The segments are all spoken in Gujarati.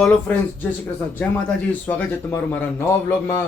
હેલો ફ્રેન્ડ્સ જય શ્રી કૃષ્ણ. જય માતાજી સ્વાગત છે તમારું મારા નવા વ્લોગમાં.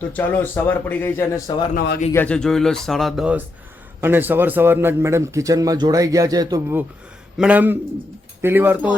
તો ચાલો સવાર પડી ગઈ છે અને સવારના વાગી ગયા છે જોઈ લો સાડા દસ. અને સવાર સવારના જ મેડમ કિચનમાં જોડાઈ ગયા છે. તો મેડમ પહેલી વાર તો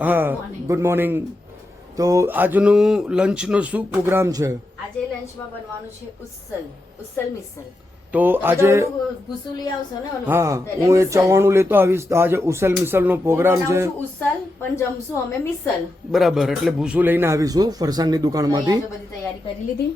હા ગુડ મોર્નિંગ તો આજનું લંચનો શું પ્રોગ્રામ છે? આજે લંચમાં બનવાનું છે ઉસલ. ઉસલ મિસલ. તો આજે? હા હું એ ચવાણું લેતો આવીશ. તો આજે ઉસલ મિસલનો પ્રોગ્રામ છે. ઉસલ પણ જમશું અમે મિસલ. બરાબર એટલે ભૂસું લઈને આવીશું ફરસાણની દુકાનમાંથી. તૈયારી કરી લીધી.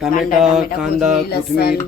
ટામેટા કાંદા કોથમીર,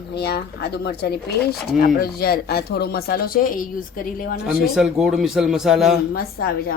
આદુ મરચાની પેસ્ટ. આપણો જે આ થોડો મસાલો છે એ યુઝ કરી લેવાનો છે. મિસલ ગોળ મિસલ મસાલા. મસ્ત આવે છે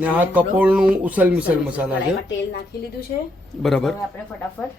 ને આ કપોળનું ઉસલ મિસલ મસાલા. છે. તેલ નાખી લીધું છે. બરાબર. આપણે ફટાફટ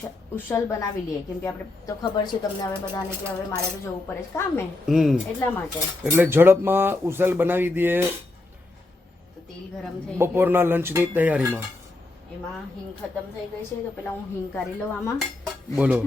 શ- ઉસલ બનાવી લઈએ. કેમ કે આપણે તો ખબર છે તમને હવે બધાને કે હવે મારે તો જવું પડે છે કામે એટલા માટે. એટલે ઝડપમાં ઉસલ બનાવી દઈએ તો તેલ ગરમ થઈ બપોરના લંચની તૈયારીમાં. એમાં હિંગ ખતમ થઈ ગઈ છે તો પેલા હું હિંગ કાઢી લઉં આમાં. બોલો.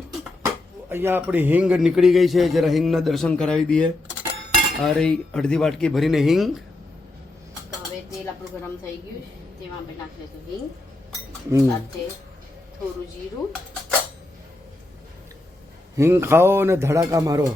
અહીંયા આપણી હિંગ નીકળી ગઈ છે જરા હિંગના દર્શન કરાવી દઈએ. આ રહી અડધી વાટકી ભરીને હિંગ. હવે તેલ આપણું ગરમ થઈ ગયું છે તેમાં આપણે નાખી લઈશું હિંગ. સાથે જીરું. હિંગ ખાઓ અને ધડાકા મારો.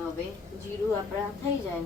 હવે જીરું આપણા થઈ જાય.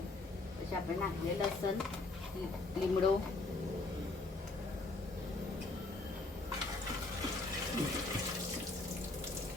પછી આપણે નાખીએ લસણ લીમડો.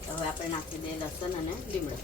હવે આપણે નાખી દઈએ લસણ અને લીમડો.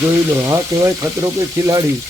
જોઈ લો હા કહેવાય ખતરો કે ખિલાડી.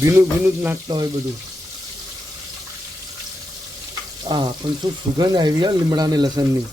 ભીનું ભીનું જ નાખતા હોય બધું. હા પણ શું સુગંધ આવી આ લીમડા ને લસણની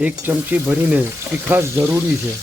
એક ચમચી ભરીને તીખાશ જરૂરી છે.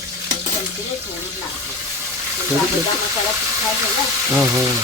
હા હા.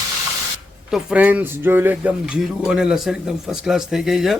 તો ફ્રેન્ડ્સ જોઈ લો એકદમ જીરું અને લસણ એકદમ ફર્સ્ટ ક્લાસ થઈ ગઈ છે.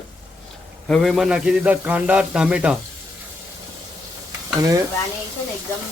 હવે એમાં નાખી દીધા કાંદા ટામેટા. અને છે ને એકદમ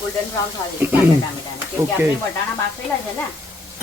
ગોલ્ડન બ્રાઉન થવા દઈશું ટામેટાને. કેમ કે આપણે વટાણા બાફેલા છે ને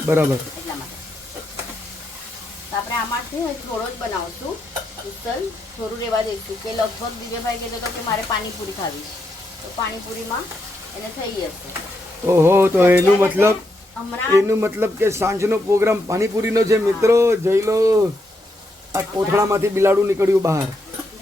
બરાબર. એટલા માટે. તો આપણે આમાંથી થોડો જ બનાવશું. ઉસલ થોડું રહેવા દઈશું કે લગભગ દિવ્યભાઈ કહેતો હતો કે મારે પાણીપુરી ખાવી તો પાણીપુરીમાં એને થઈ જશે. ઓહો તો એનું મતલબ એનું મતલબ કે સાંજનો પ્રોગ્રામ પાણીપુરીનો છે મિત્રો જઈ લો આ કોથળામાંથી બિલાડું નીકળ્યું બહાર.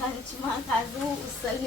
લંચમાં ખાધું ઉસલ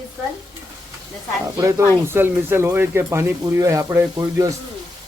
આપણે તો ઉસલ મિસલ હોય કે પાણીપુરી હોય આપણે કોઈ દિવસ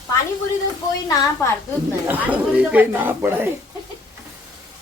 પાણીપુરી તો કોઈ ના પાડતું જ નહીં. પાણીપુરી તો ના પડાય.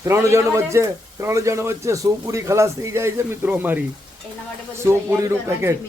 ત્રણ જણ વચ્ચે ત્રણ જણ વચ્ચે સોપુરી ખલાસ થઈ જાય છે મિત્રો અમારી. સોપુરી પેકેટ.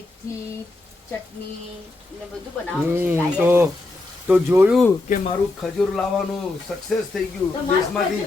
ને બધું હમ તો તો જોયું કે મારું ખજૂર લાવવાનું સક્સેસ થઈ ગયું દેશમાંથી?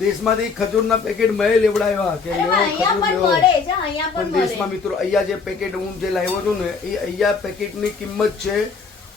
દેશમાંથી ખજૂરના પેકેટ મેં લેવડાવ્યા કે લેવો પણ લેવો. મળે છે અહીંયા પણ પણ દેશમાં મિત્રો અહીંયા જે પેકેટ હું જે લાવ્યો છું ને એ અહીંયા પેકેટની કિંમત છે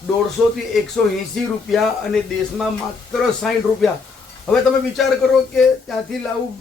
દોઢસો થી એકસો એંસી રૂપિયા અને દેશમાં માત્ર સાઠ રૂપિયા. હવે તમે વિચાર કરો કે ત્યાંથી લાવવું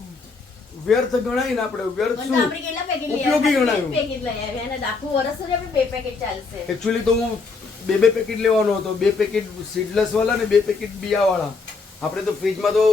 વ્યર્થ ગણાય ને આપણે વ્યર્થ શું? ઉપયોગી ગણાયું. એકચ્યુઅલી તો હું બે બે પેકેટ લેવાનો હતો. બે પેકેટ સીડલેસ વાળા ને બે પેકેટ બિયા વાળા આપણે તો ફ્રીજમાં તો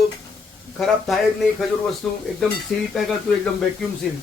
ખરાબ થાય જ નહીં ખજૂર વસ્તુ. એકદમ સીલ પેક હતું એકદમ વેક્યુમ સીલ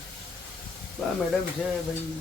આ મેડમ છે ભાઈ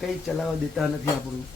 કઈ ચલાવવા દેતા નથી આપણું.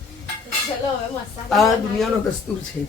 આ દુનિયાનો દસ્તુર છે.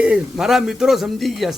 એ મારા મિત્રો સમજી ગયા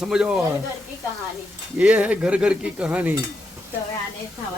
કહાની. એ હે ઘર ઘર કી કહાની.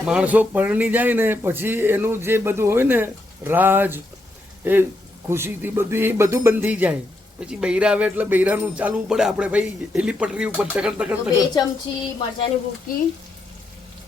માણસો પરણી જાય ને પછી એનું જે બધું હોય ને રાજ એ ખુશીથી બધું એ બધું બંધી જાય. પછી બૈરા આવે એટલે બૈરાનું ચાલવું પડે. આપણે ભાઈ એલી પટરી ઉપર ટકર ટકર તો બે ચમચી મરચાની ભૂકી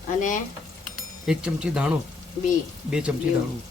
અને એક ચમચી ધાણો. બે. બે ચમચી ધાણો.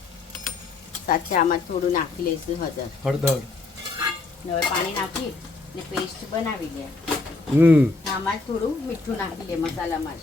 સાથે આમાં થોડું નાખી લઈશું હળદર. હળદર. હવે પાણી નાખી ને પેસ્ટ બનાવી લે. હમ. આમાં થોડું મીઠું નાખી લે મસાલામાં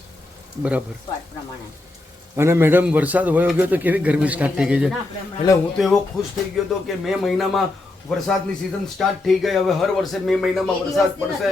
બરાબર. સ્વાદ પ્રમાણે. અને મેડમ વરસાદ વયો ગયો તો કેવી ગરમી સ્ટાર્ટ થઈ ગઈ છે? એટલે હું તો એવો ખુશ થઈ ગયો તો કે મે મહિનામાં વરસાદની સિઝન સ્ટાર્ટ થઈ ગઈ. હવે હર વર્ષે મે મહિનામાં વરસાદ પડશે.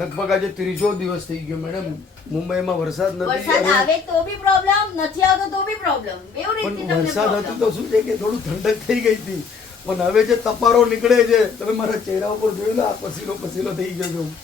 લગભગ આજે ત્રીજો દિવસ થઈ ગયો મેડમ. મુંબઈમાં વરસાદ નથી વરસાદ આવે તો બી પ્રોબ્લેમ નથી આવતો તો બી પ્રોબ્લેમ એવું રીતે તમને વરસાદ હતો તો શું છે કે થોડું ઠંડક થઈ ગઈ હતી. પણ હવે જે તપારો નીકળે છે તમે મારા ચહેરા ઉપર જોયું ને આ પસીનો પસીનો થઈ ગયો છું.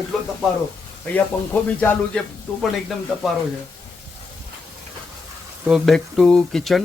એટલો તપારો. અહીંયા પંખો બી ચાલુ છે તો પણ એકદમ તપારો છે. તો બેક ટુ કિચન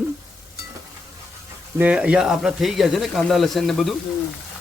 ને અહીંયા આપણા થઈ ગયા છે ને કાંદા લસણ ને બધું.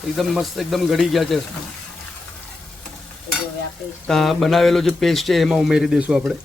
એકદમ મસ્ત એકદમ ગળી ગયા છે. આ બનાવેલો જે પેસ્ટ છે એમાં ઉમેરી દઈશું આપણે.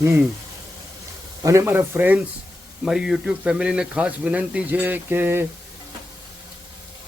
હમ. અને મારા ફ્રેન્ડ્સ મારી યુટ્યુબ ફેમિલીને ખાસ વિનંતી છે કે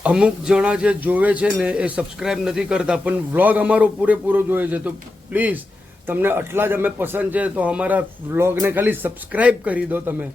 અમુક જણા જે જોવે છે ને એ સબસ્ક્રાઇબ નથી કરતા, પણ વ્લોગ અમારો પૂરેપૂરો જોવે છે. તો પ્લીઝ, તમને આટલા જ અમે પસંદ છે, તો અમારા વ્લોગને ખાલી સબસ્ક્રાઇબ કરી દો તમે.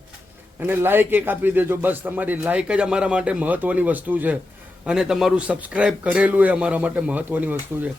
અને લાઇક એક આપી દેજો. બસ તમારી લાઇક જ અમારા માટે મહત્ત્વની વસ્તુ છે. અને તમારું સબસ્ક્રાઇબ કરેલું એ અમારા માટે મહત્ત્વની વસ્તુ છે.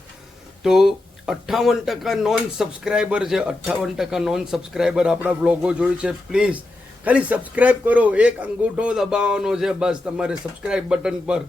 તો અઠ્ઠાવન ટકા નોન સબસ્ક્રાઈબર છે. અઠ્ઠાવન ટકા નોન સબસ્ક્રાઈબર આપણા વ્લોગો જોઈ છે. પ્લીઝ ખાલી સબસ્ક્રાઇબ કરો એક અંગૂઠો દબાવવાનો છે બસ તમારે સબસ્ક્રાઇબ બટન પર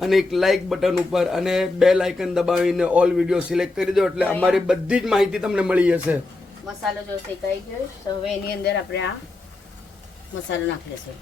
અને એક લાઇક બટન ઉપર અને બે લાઇકન દબાવીને ઓલ વીડિયો સિલેક્ટ કરી દો એટલે અમારી બધી જ માહિતી તમને મળી જશે. મસાલો જો શેકાઈ ગયો તો હવે એની અંદર આપણે આ મસાલો નાખી દઈશું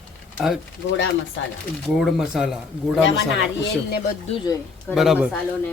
આ મસાલા. ગોળ મસાલા ગોડા મસાલા નારિયેલ ને બધું જોઈએ બરાબર. મસાલો ને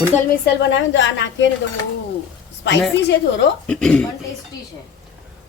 મિસલ મિસલ બનાવે તો આ નાખીએ ને તો બહુ સ્પાઇસી છે થોડો પણ ટેસ્ટી છે.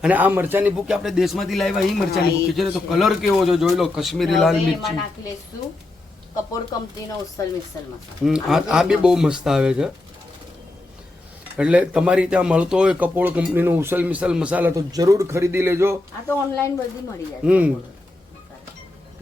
અને આ મરચાની ભૂકી આપણે દેશમાંથી લાવ્યા એ મરચાની ભૂકી. છે ને તો કલર કેવો છે જોઈ લો કશ્મીરી લાલ મિરચી. કપૂર કંપનીનો ઉસલ મિસલ મસાલો આ આ બી બહુ મસ્ત આવે છે. એટલે તમારી ત્યાં મળતો હોય કપોળ કંપનીનો ઉસલ મિસલ મસાલા તો જરૂર ખરીદી લેજો. આ તો ઓનલાઈન બધી મળી જાય હમ.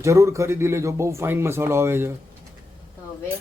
જરૂર ખરીદી લેજો બહુ ફાઇન મસાલો આવે છે. તો હવે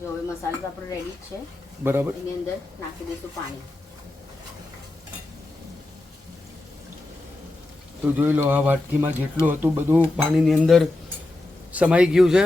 જો હવે મસાલો આપણો રેડી છે. બરાબર. એની અંદર નાખી દઈશું પાણી. તો જોઈ લો આ વાટકીમાં જેટલું હતું બધું પાણીની અંદર સમાઈ ગયું છે.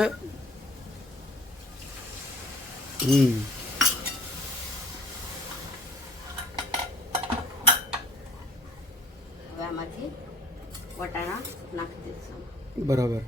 બરાબર.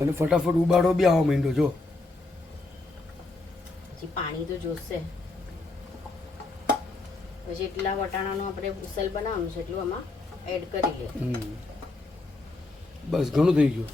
અને ફટાફટ ઉબાડો બી આવવા માંડ્યો જો. પાણી તો જોશે. પછી એટલા વટાણાનો આપણે ઉસલ બનાવવાનું છે એટલું આમાં એડ કરી લઈએ. બસ ઘણું થઈ ગયું.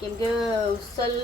કેમ કે ઉસલ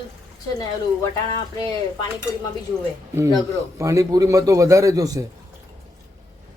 છે ને ઓલું વટાણા આપણે પાણીપુરીમાં બી જોવે રગરો. પાણીપુરીમાં તો વધારે જોશે.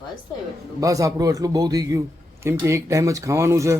બસ થયું એટલું. બસ આપણું એટલું બહુ થઈ ગયું. કેમ કે એક ટાઈમ જ ખાવાનું છે.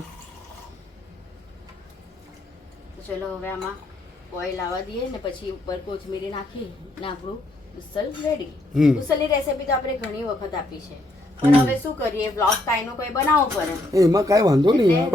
તો ચલો હવે આમાં ઓઇલ આવવા દઈએ ને પછી ઉપર કોથમીરી નાખી ને આપણું ઉસલ રેડી. ઉસલની રેસીપી તો આપણે ઘણી વખત આપી છે. પણ હવે શું કરીએ બ્લોગ કાંઈનો કોઈ બનાવવો પડે. એમાં કાંઈ વાંધો નહીં.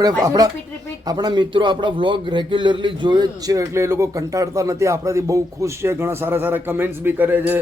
આપણા મિત્રો આપણા વ્લોગ રેગ્યુલરલી જોવે જ છે એટલે એ લોકો કંટાળતા નથી આપણાથી બહુ ખુશ છે ઘણા સારા સારા કમેન્ટ્સ બી કરે છે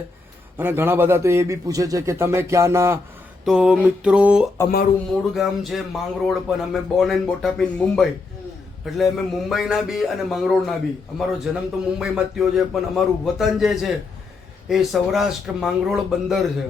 અને ઘણા બધા તો એ બી પૂછે છે કે તમે ક્યાંના તો મિત્રો અમારું મૂળ ગામ છે માંગરોળ પણ અમે બોર્ન એન્ડ બોટાપીન મુંબઈ. એટલે અમે મુંબઈના બી અને માંગરોળના બી. અમારો જન્મ તો મુંબઈમાં થયો છે પણ અમારું વતન જે છે એ સૌરાષ્ટ્ર માંગરોળ બંદર છે.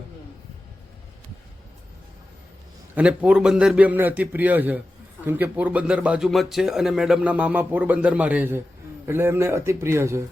અને પોરબંદર બી અમને અતિ પ્રિય છે. કેમ કે પોરબંદર બાજુમાં જ છે અને મેડમના મામા પોરબંદરમાં રહે છે. એટલે એમને અતિ પ્રિય છે.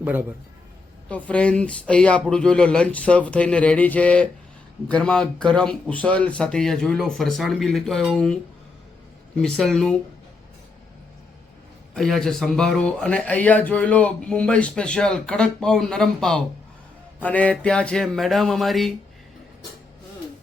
બરાબર. તો ફ્રેન્ડ્સ અહીંયા આપણું જોઈ લો લંચ સર્વ થઈને રેડી છે. ગરમા ગરમ ઉસલ સાથે અહીંયા જોઈ લો ફરસાણ બી લેતો આવ્યો હું મિસલનું. અહીંયા છે સંભારો અને અહીંયા જોઈ લો મુંબઈ સ્પેશિયલ કડક પાવ નરમ પાવ અને ત્યાં છે મેડમ અમારી.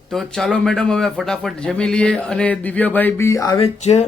તો ચાલો મેડમ હવે ફટાફટ જમી લઈએ અને દિવ્યભાઈ બી આવે જ છે.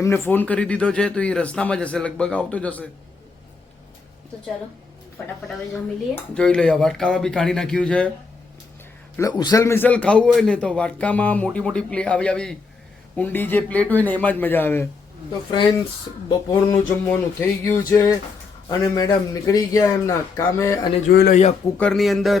એમને ફોન કરી દીધો છે તો એ રસ્તામાં જશે લગભગ આવતો જશે. તો ચાલો ફટાફટ હવે જમી લઈએ. જોઈ લઈએ આ વાટકામાં બી કાઢી નાખ્યું છે. એટલે ઉસલ મિસલ ખાવું હોય ને તો વાટકામાં મોટી મોટી પ્લેટ આવી આવી ઊંડી જે પ્લેટ હોય ને એમાં જ મજા આવે. તો ફ્રેન્ડ્સ બપોરનું જમવાનું થઈ ગયું છે અને મેડમ નીકળી ગયા એમના કામે અને જોઈ લો અહીંયા કુકરની અંદર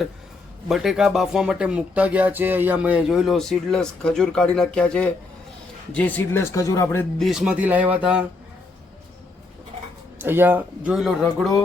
બટેકા બાફવા માટે મૂકતા ગયા છે. અહીંયા મેં જોઈ લો સીડલેસ ખજૂર કાઢી નાખ્યા છે. જે સીડલેસ ખજૂર આપણે દેશમાંથી લાવ્યા હતા. અહીંયા જોઈ લો રગડો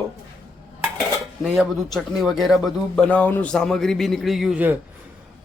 ને અહીંયા બધું ચટણી વગેરે બધું બનાવવાનું સામગ્રી બી નીકળી ગયું છે.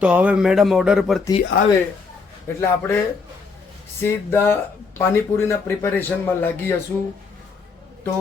તો હવે મેડમ ઓર્ડર પરથી આવે એટલે આપણે સીધા પાણીપુરીના પ્રિપેરેશનમાં લાગી હશું તો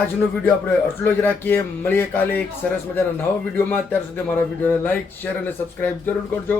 આજનો વીડિયો આપણે આટલો જ રાખીએ. મળીએ કાલે એક સરસ મજાના નવા વિડીયોમાં. ત્યાર સુધી મારા વિડીયોને લાઇક શેર અને સબસ્ક્રાઇબ જરૂર કરજો.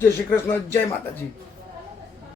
જય શ્રી કૃષ્ણ. જય માતાજી.